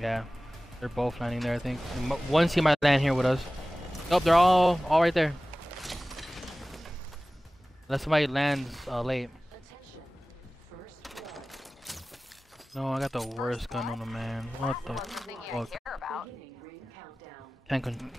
Yeah, they're both landing there. I think one team might land here with us. Nope, they're all all right there. Unless somebody lands uh, late. No, I got the worst gun on the man. What the fuck? Can't con-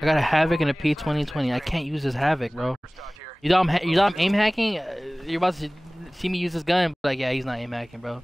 I got a Havoc and a P2020. I can't use this Havoc, bro. You thought I'm, you thought I'm aim hacking? Uh, you're about to see me use this gun, like, yeah, he's not aim hacking, bro.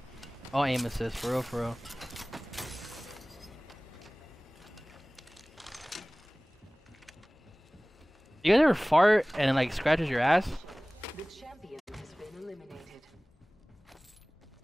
All aim assist, for real, for real. You guys ever fart and it, like scratches your ass? The champion has been eliminated.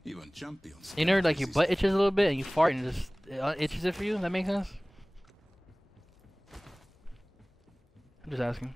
Even champions. You know, like your butt itches a little bit and you fart and it just it uh, itches it for you. That makes sense. I'm just asking.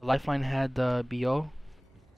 The Lifeline had the BO.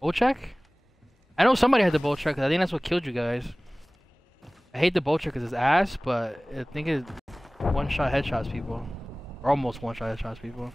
Bocek? I know somebody had the Bocek. I think that's what killed you guys. I hate the bolt because it's ass, but I think it one shot headshots people. Or almost one shot headshots people.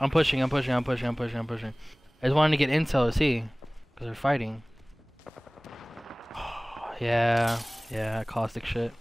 I'm pushing, I'm pushing, I'm pushing, I'm pushing, I'm pushing. I just wanted to get intel to see. Because they're fighting. yeah, yeah, caustic shit.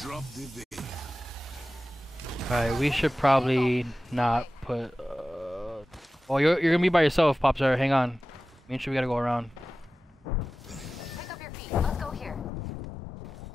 Drop the. Alright, we should probably not put. Uh... Oh, you're, you're gonna be by yourself, Popstar. Hang on. Make sure we gotta go around. Pick up your feet. Let's go here.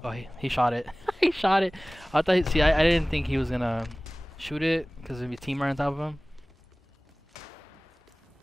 Oh, he, he shot it. he shot it. I thought. See, I, I didn't think he was gonna shoot it because there'd be a team right on top of him.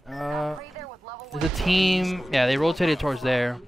Uh, there there's a team. Yeah, they rotated towards there.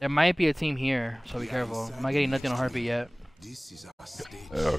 There might be a team here, so be careful. I'm not getting nothing on heartbeat yet. This is our stage.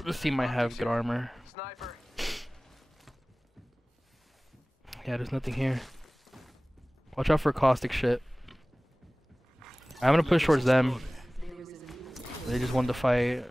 This team might have good armor. Sniper. Yeah, there's nothing here. Watch out for caustic shit. I'm gonna push towards them. They just want to fight.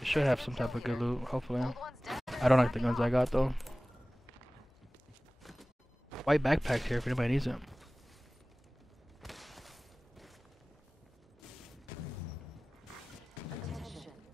They should have some type of good loot, hopefully. I don't like the guns I got though. White backpack here if anybody needs it.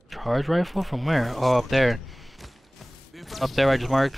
Charge rifle from where? Oh, up there. Up there, I just marked.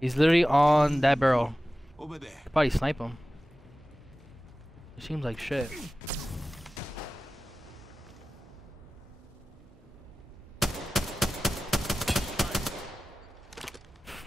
He's literally on that barrel. Over there. Could probably snipe him. It seems like shit.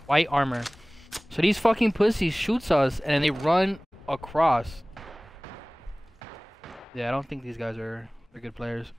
White armor. So these fucking pussies shoots us and then they run across. Yeah, I don't think these guys are, they're good players.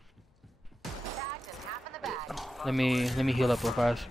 Bagged and half in the bag. Let me let me heal up real fast.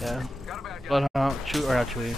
Yeah. Bloodhound, shoot or not Chewie.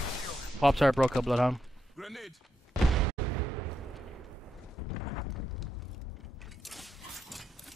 Pops are broke up Bloodhound. Grenade.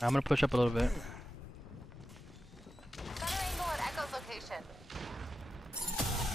I'm gonna push up a little bit.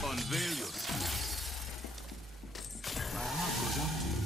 Unveil. My heart goes to you.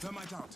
Thermite out.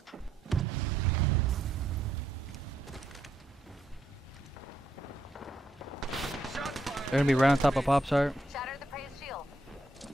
They're gonna be right on top of Pops Art. Shatter the praise shield.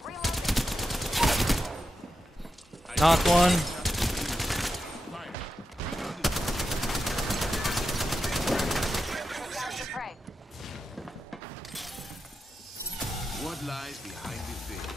Reloading. Knocked one. Fire. Take down the prey. What lies behind the veil?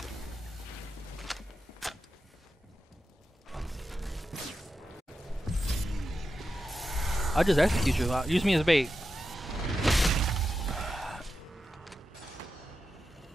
I'll just execute you. Use me as bait.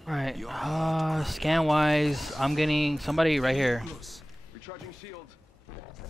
Alright, uh, scan wise, I'm getting somebody right here. Close. Recharging shield.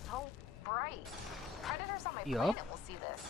So bright. Predators on my Yup. planet will see this.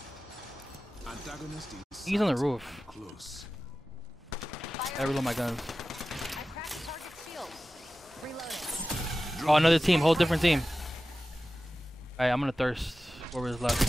Antagonist in He's on the roof. Close. I reload my guns. I cracked target shield. Reloading. Oh, another team, whole different team. Alright, I'm gonna thirst whoever's left.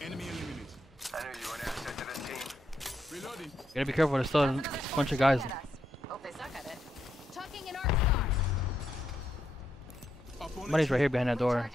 Enemy eliminated. I knew you were an asset to this team. Reloading. You gotta be careful, there's still a bunch of guys. Somebody's right here behind that door.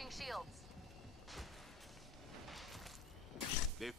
They're.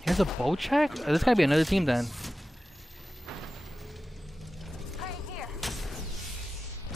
Here's a Bocek? Uh, This gotta be another team then.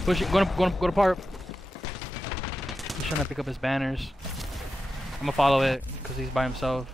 Push it, go to, go to, go to park. He's trying to pick up his banners. I'm gonna follow it because he's by himself.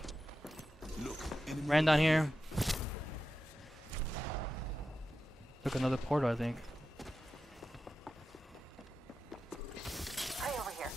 Look, Ran down here. Took another portal, I think. Hurry over here.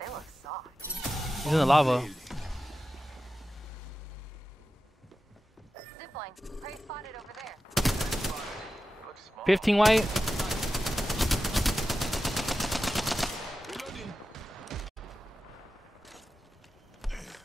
They look soft. He's in the lava. Fifteen Zipline. Prey spotted over there. Looks small. 15 white. Reloading.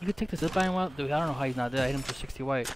You could take the zipline while, dude. I don't know how he's not dead. I hit him for 60 white.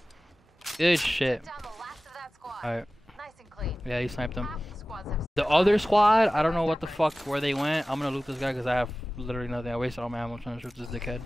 Good shit. Down the last of that squad. Alright. Nice and clean. Yeah, he sniped him. The The other squad, I don't know what the fuck where they went. I'm gonna loot this guy because I have literally nothing. I wasted all my ammo trying to shoot this dickhead.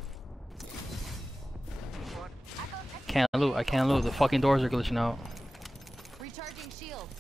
Can't loot. I can't loot. The fucking doors are glitching out. recharging shields.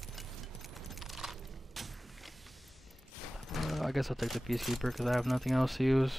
Uh, I guess I'll take the peacekeeper because I have nothing else to use.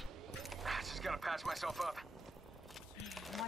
Just gotta patch myself up. Watch my back. I'm healing.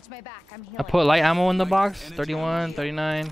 I put light ammo in the box. Energy 31, 39.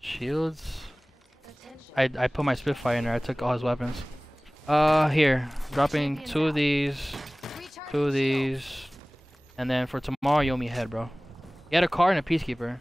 Shields. I I put my Spitfire in there. I took all his weapons. Uh, here, dropping two of these, two of these, and then for tomorrow you owe me a head, bro. You had a car and a peacekeeper.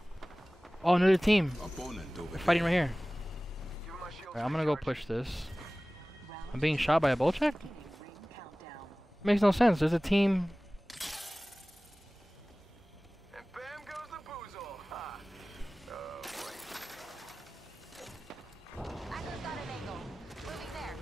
Oh, another team. Opponent over They're fighting right here. Give him my shield. Alright, I'm gonna go push this. I'm being shot by a Bocek? beginning ring countdown. Makes no sense. There's a team. And bam goes the boozle. Ha. Oh boy. Echo's got an angle. Moving there.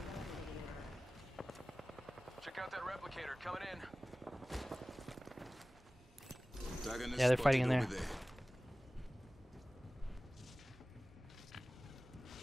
Check out that replicator coming in. Antagonist Yeah, they're fighting in there. I'm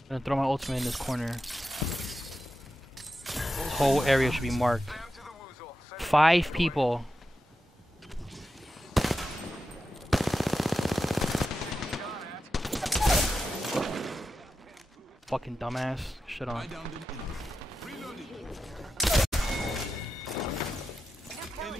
gonna throw my ultimate in this corner. This whole area should be marked. Bam to the woozle. Send it Five people. Fucking dumbass. Shit on. downed an enemy. Reloading.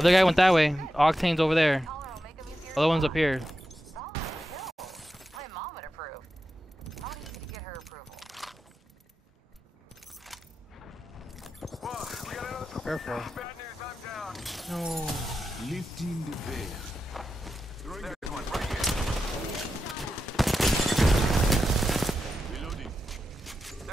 Other guy went that way. Octane's over there. Collar will make 'em easier Other one's up spot. here. Solid kill. My mom would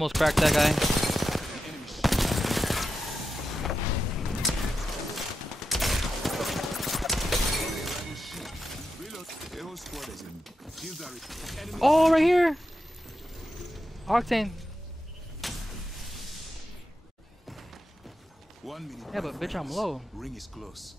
Almost cracked that guy. An enemy shield. Rival shield. Reload. The whole squad is in. Shields are re- enemy. Oh, right here. Octane. One minute. Yeah, but bitch, I'm low. Ring is close.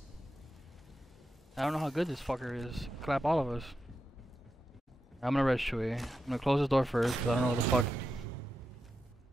I don't know how good this fucker is. Clap all of us. I'm gonna rest Chewie. I'm gonna close this door first because I don't know what the fuck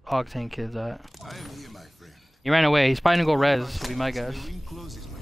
Octane kid's at. I am here, my friend. He ran away. He's probably gonna go res. Would be my guess. The my.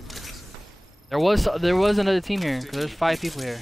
There was there was another team here. 'cause there's five people here.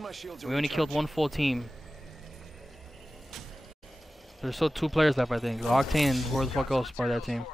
My We only killed one full team. There's still two players left, I think. Octane and where the fuck else is part of that team.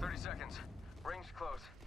30 seconds.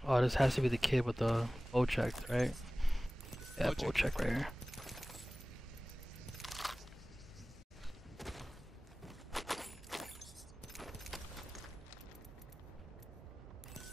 Oh, this has to be the kid with the Bocek, right? Yeah, Bow Bocek right here.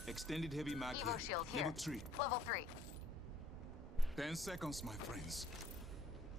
Extended heavy mag Evo here. shield here. Level 3. Level 3. 10 seconds, my friends.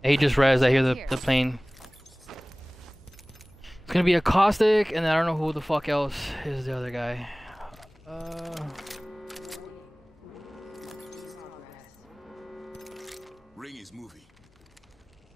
He just res. I hear the, the plane. It's gonna be a caustic, and I don't know who the fuck else is the other guy. Uh, Ring is moving.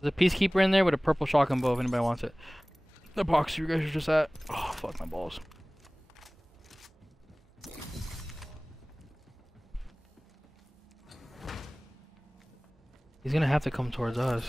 there's a peacekeeper in there with a purple shotgun bow if anybody wants it. The box you guys are just at. Oh fuck my balls. He's gonna have to come towards us.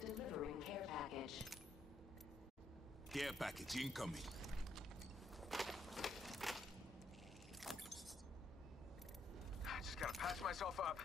Delivering care package. Care package incoming. I just gotta patch myself up.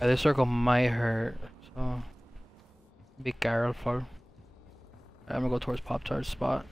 Yeah, this circle might hurt, so be careful. I'm gonna go towards Pop Tart's spot.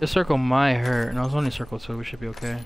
This circle might hurt. No, it's only circle two. We should be okay.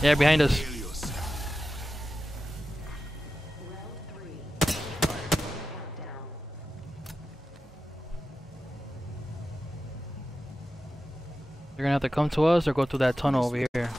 Yeah, behind us. Kill yourself. Round three. Countdown. Come to us or go through that tunnel over here.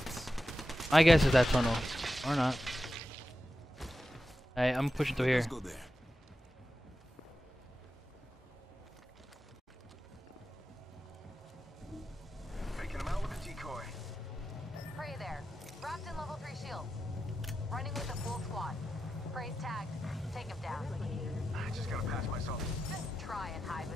My guess is that tunnel. Or not. Hey, I'm pushing through here.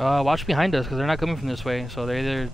Uh, watch behind us because they're not coming from this way. So they're either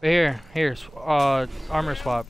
here, here. Uh, armor swap.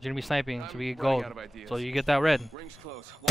You're gonna be sniping, so we get gold. out of ideas. So you get that red.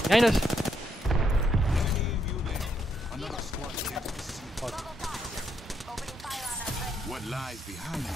Behind us. Enemy in view there. Another squad taking the scene. Level 5. Opening fire on our friend. What lies behind the?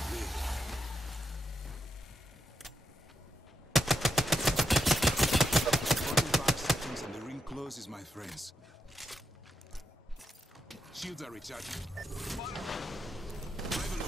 Forty-five seconds and the ring closes, my friends. Shields are recharging.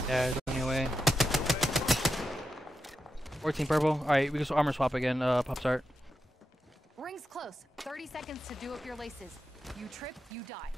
Yeah, anyway. 14 purple. Alright, we can s- armor swap again, uh, pop start. Rings close. 30 seconds to do up your laces. You trip, you die.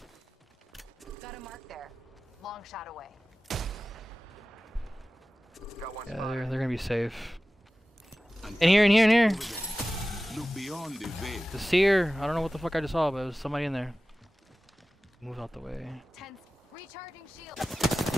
Got a mark there. Long shot away. Got one Yeah, they're, they're gonna be safe. And In here, in here, in here. over there. Look beyond the veil. The seer. I don't know what the fuck I just saw, but it was somebody in there. Move out the way. Recharging shield.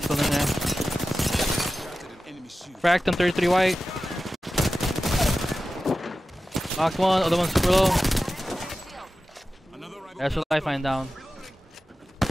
Still in there. Shattered an enemy shield. Cracked on 33 white. Knocked one, other one super low. Shield. Another rival That's your lifeline down. I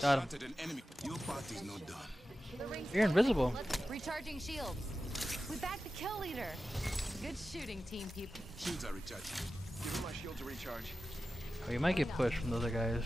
Got him. shattered an enemy. Your party's not done. You're invisible. Recharging shields. We back the kill leader. Good shooting, team people. Shields are recharging. Give him my shield to recharge. Oh, you might get pushed from the other guys.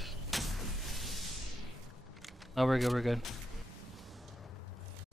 No, we're good, we're good.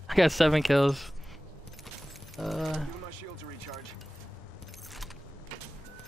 I got seven kills. Uh, Give him my shield to recharge.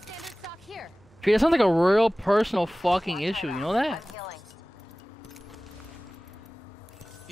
Standard stock That sounds like a real personal fucking issue, you know that?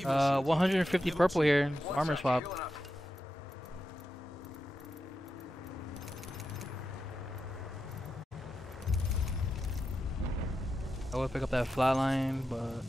Uh, 150 purple here, armor swap. I would pick up that flatline, but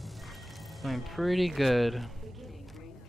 doing pretty good.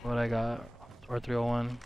What I got, or 301.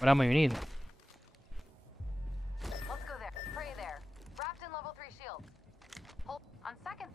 What ammo you need?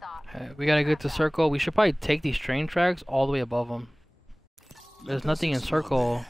On second thought. We gotta get to circle. We should probably take these train tracks all the way above them. There's nothing in circle.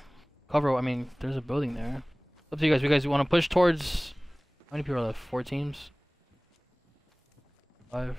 Cover. I mean, there's a building there. Up to you guys. You guys want to push towards? How many people are left? Four teams. Five.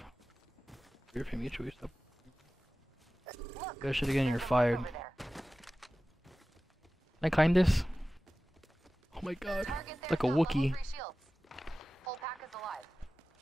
Weird from each. We stop. Look. Go shit again. You're fired. Can I climb this? Oh my god. Like a got level Wookiee. 3 shields. Full pack is alive.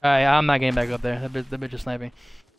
Alright, I'm not getting back up there. That bitch, that bitch is sniping.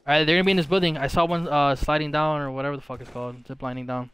Alright, they're gonna be in this building. I saw one uh sliding down or whatever the fuck it's called. Zip lining down.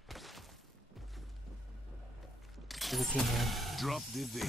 There's a team here. Drop the veil.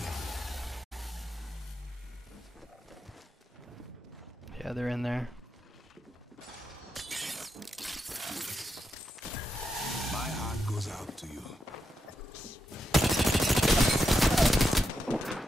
Yeah, they're in there. My heart goes out to you.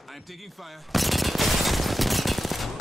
I'm taking fire. Broke the rival shield. Taking fire. Reloading.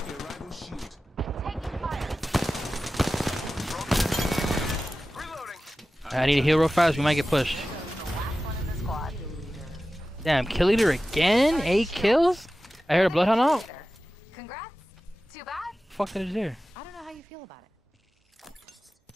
I need to heal real fast. We might get pushed. Damn, kill leader again? Eight kills? I heard a bloodhound out. Congrats. Too bad. Fuck that is there. I don't know how you feel about it.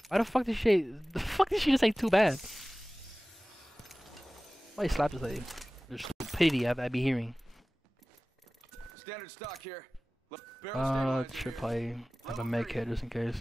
Why the fuck did she? The fuck did she just say too bad? Why you slapped this lady? The stupidity I, I be hearing. Standard stock here. Uh, should probably have a med kit just in case.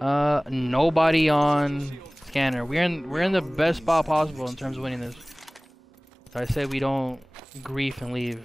Uh, nobody on scanner. We're in we're in the best spot possible in terms of winning this. So I say we don't grief and leave.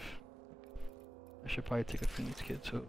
I should probably take a phoenix kit too.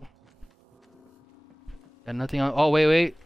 Got nothing on. Oh wait wait,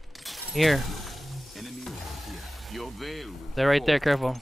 here Enemy over here. Your veil will they're right there. Careful.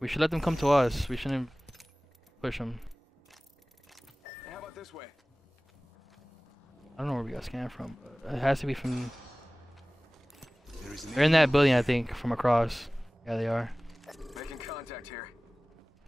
We should let them come to us. We shouldn't push them. How about this way? I don't know where we got scanned from. It has to be from. There is an They're in that building, I think, from across. Yeah, they are. Making contact here.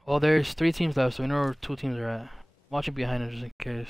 Well, there's three teams left, so we know where two teams are at. Watch it behind us just in case.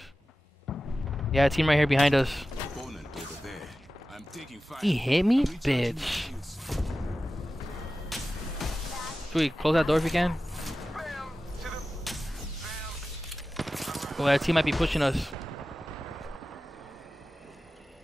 Yeah, team right here behind us. over there. I'm taking fire. He hit me? I'm recharging my Bitch. shields. Sweet, close that door if you can. Bam! To the. Bam! Oh, that team might be pushing us.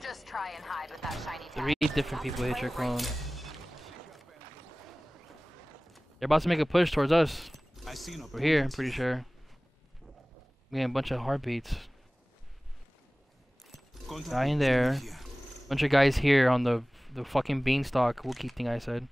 Just try and hide with that shiny tag. Three different people hit your clone. They're about to make a push towards us. I see an We're here, I'm pretty sure. We got a bunch of heartbeats. Guy in there. Bunch of guys here on the the fucking beanstalk Wookie thing I said.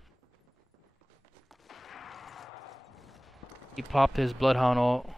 He popped his Bloodhound ult.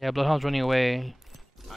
Yeah, Bloodhound's running away.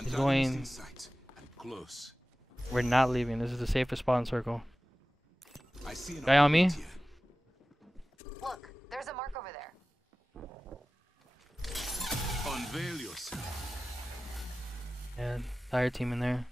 He's going- in sight and close. We're not leaving. This is the safest spot in circle. I see an Guy on me? here. Look, there's a mark over there. Unveil yourself. And entire team in there.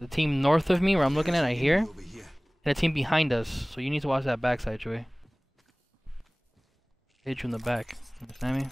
The team north of me, where I'm looking at, I hear, and a team behind us. So you need to watch that backside, Joey. Hit you in the back. Understand me?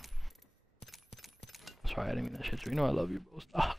Sorry, I didn't mean that shit. You know I love you, bro. Stop.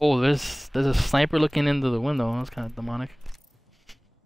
Oh, there's there's a sniper looking into the window. That's kind of demonic.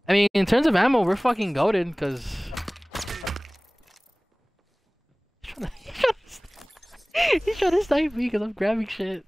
I mean, in terms of ammo, we're fucking goaded, cause. He's trying to, he's trying to, he's trying to snipe me because I'm grabbing shit.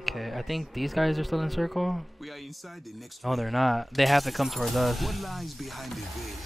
Okay, I think these guys are still in circle. We are inside the next No, they're not. They have to come towards us. What lies behind the veil?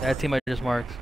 That team I just marked.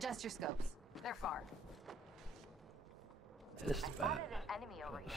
Prey in sight. Adjust your scopes. They're far. This is I bad. spotted an enemy over here.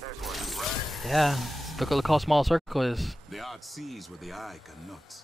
There's one. Right. Yeah. Look, look how small circle is. The art sees what the eye cannot.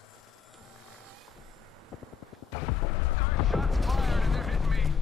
Shots fired and they're hitting me.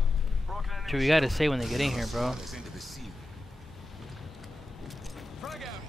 Broken enemy True, you gotta say when they get in here, bro. Has entered the scene. Frag out.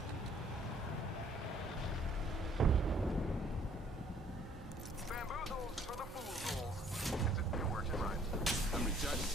Bamboozles for the fool's It, it works, it rhymes. I'm recharging.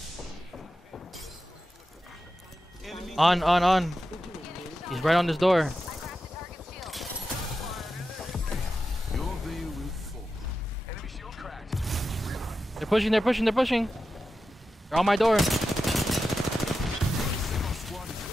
Enemy On, on, on. He's right on this door. They're pushing, they're pushing, they're pushing. They're on my door.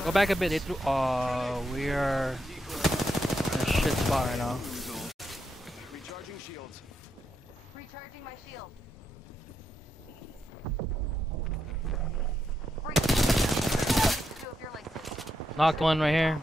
Go back a bit. They threw. Oh, we are in a shit spot right now. Recharging shields. Recharging my shield. Breach. Two of your laces. Knocked one right here.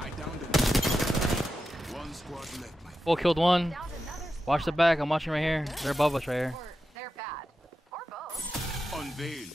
I downed another. One squad left, my Full killed one. Watch the back. I'm watching right here. They're above us right here. They're bad. Or both. Unveil.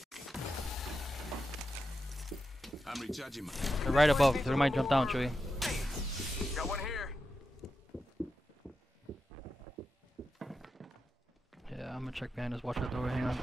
I'm recharging my. They're right above. They might jump down, Chewy. Got one here. Yeah, I'm gonna check behind us. Watch that door. Hang on.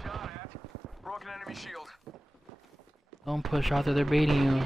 Broken enemy shield. Don't push out there. They're baiting you.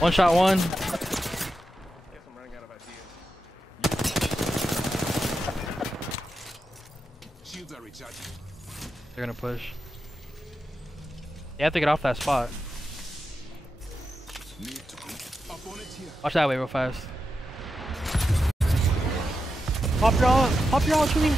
One shot, one. They're gonna push. They have to get off that spot. Watch that way real fast. Pop your all, pop your all, Chewy.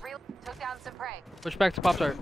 Real took down some prey. Push back to Pop Tart.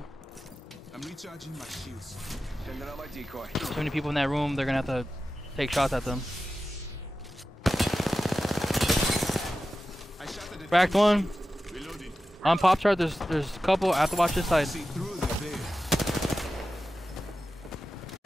I'm I'm recharging my shields. Sending out my decoy. Too many people in that room. They're gonna have to take shots at them. I shot at the Cracked one. Reloading. On pop chart, there's there's a couple. I have to watch this side. See through the veil.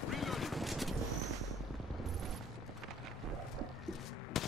Reloading.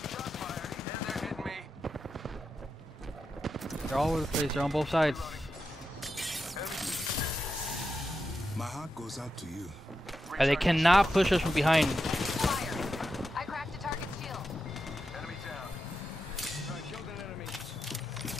Shots fired, and they're hitting me. They're all over the place. They're on both sides. Heart goes out to you. And they cannot push us from behind. Fire. I cracked a target's shield. Enemy down. Alright, killed an enemy.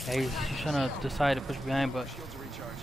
Yeah, he's, he's trying to decide to push behind, but Shields to recharge.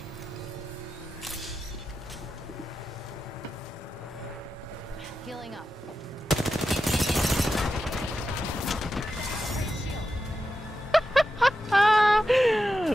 Healing up.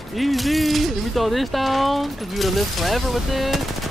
easy. Let me throw this down, cause we would have lived forever with this.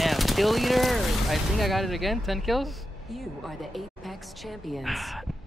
Damn, kill leader. I think I got it again. Ten kills. You are the Apex champions.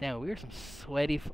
Damn, we are some sweaty. F-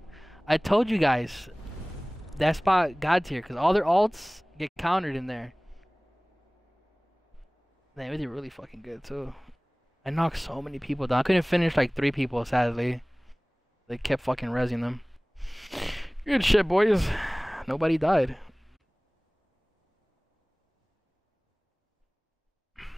I told you guys that spot god tier because all their alts get countered in there. Damn, we did really fucking good too. I knocked so many people down. I couldn't finish like three people, sadly. They kept fucking rezzing them. Good shit, boys. Nobody died.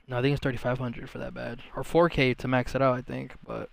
No, I think it's 3500 for that badge. Or 4k to max it out, I think. But